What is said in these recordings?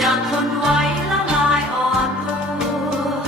จะทนไว้ละลายอ่อนตัว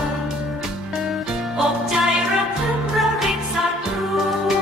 อกใจระทึกระริกสั่นรั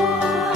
ว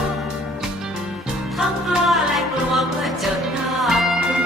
ทั้งกล้าและกลัวเมื่อเจอหน้าคุณ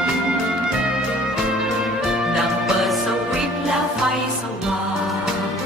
ดังเปิดสวิตช์แล้วไฟสว่าง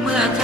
เมื่อเธอ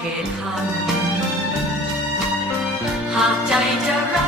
เขตคันหากใจจะรัก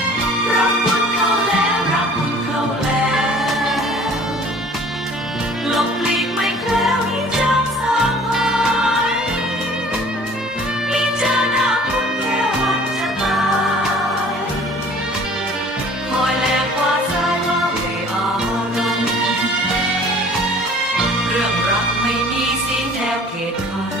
can't.